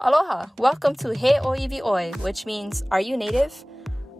Aloha! Welcome to He ʻŌiwi ʻOe, which means Are you native?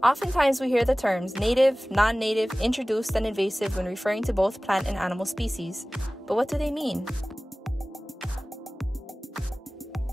Oftentimes we hear the terms native, non native, introduced, and invasive when referring to both plant and animal species. But what do they mean?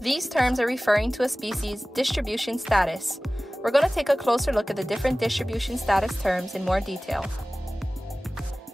These terms are referring to a species' distribution status. We're going to take a closer look at the different distribution status terms in more detail.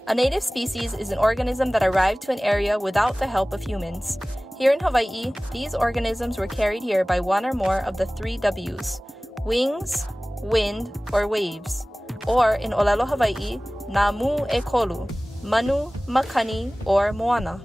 A native species is an organism that arrived to an area without the help of humans. Here in Hawaii, these organisms were carried here by one or more of the three W's wings, wind, or waves. Or in Olelo, Hawaii, Namu e Kolu, Manu, Makani, or Moana.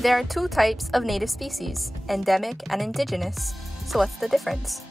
There are two types of native species endemic and indigenous. So, what's the difference?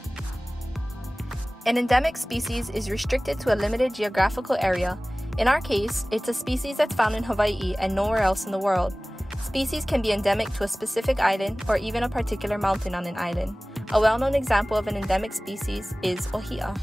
An endemic species is restricted to a limited geographical area. In our case, it's a species that's found in Hawaii and nowhere else in the world. Species can be endemic to a specific island or even a particular mountain on an island. A well known example of an endemic species is ohia.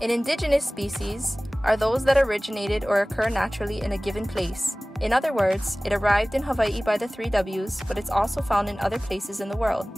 An indigenous species are those that originated or occur naturally in a given place. In other words, it arrived in Hawaii by the three W's, but it's also found in other places in the world.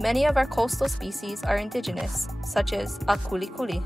Many of our coastal species are indigenous, such as a.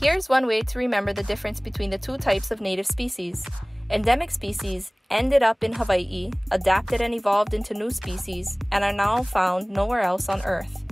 Here's one way to remember the difference between the two types of native species. Endemic species ended up in Hawaii, adapted and evolved into new species, and are now found nowhere else on Earth.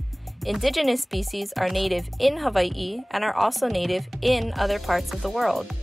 Indigenous species are native in Hawaii and are also native in other parts of the world.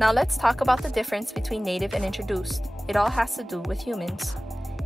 Now let's talk about the difference between native and introduced. It all has to do with humans.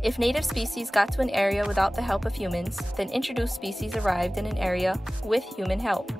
If native species got to an area without the help of humans, then introduced species arrived in an area with human help.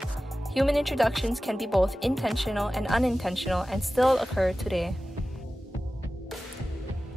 Human introductions can be both intentional and unintentional and still occur today.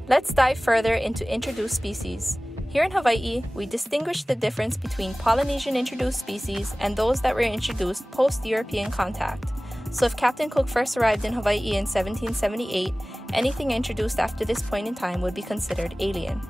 Let's dive further into introduced species. Here in Hawaii, we distinguish the difference between Polynesian introduced species and those that were introduced post European contact. So if Captain Cook first arrived in Hawaii in 1778, anything introduced after this point in time would be considered alien.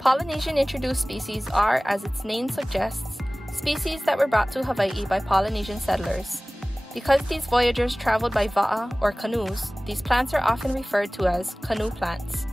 Polynesian introduced species are, as its name suggests, species that were brought to Hawaii by Polynesian settlers. Because these voyagers traveled by va'a or canoes, these plants are often referred to as canoe plants.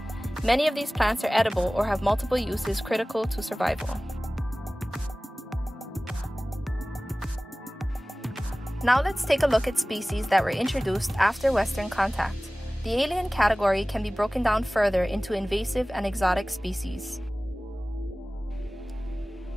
Many of these plants are edible or have multiple uses critical to survival. Now let's take a look at species that were introduced after Western contact. The alien category can be broken down further into invasive and exotic species.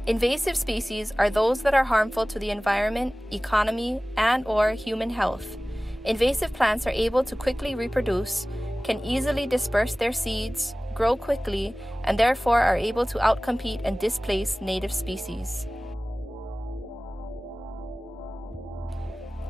Invasive species are those that are harmful to the environment, economy, and or human health. Invasive plants are able to quickly reproduce, can easily disperse their seeds, grow quickly, and therefore are able to outcompete and displace native species.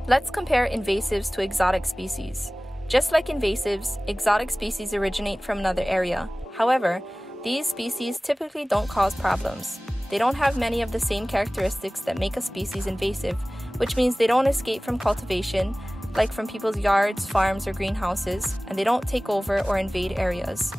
Let's compare invasives to exotic species. Just like invasives, exotic species originate from another area. However, these species typically don't cause problems. They don't have many of the same characteristics that make a species invasive, which means they don't escape from cultivation, like from people's yards, farms, or greenhouses, and they don't take over or invade areas.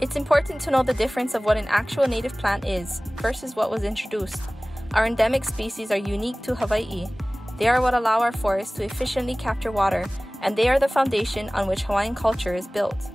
It's important to know the difference of what an actual native plant is versus what was introduced. Our endemic species are unique to Hawaii. They are what allow our forests to efficiently capture water, and they are the foundation on which Hawaiian culture is built.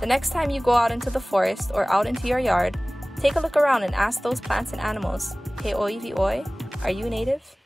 The next time you go out into the forest or out into your yard, take a look around and ask those plants and animals, He ʻŌiwi ʻOe, are you native?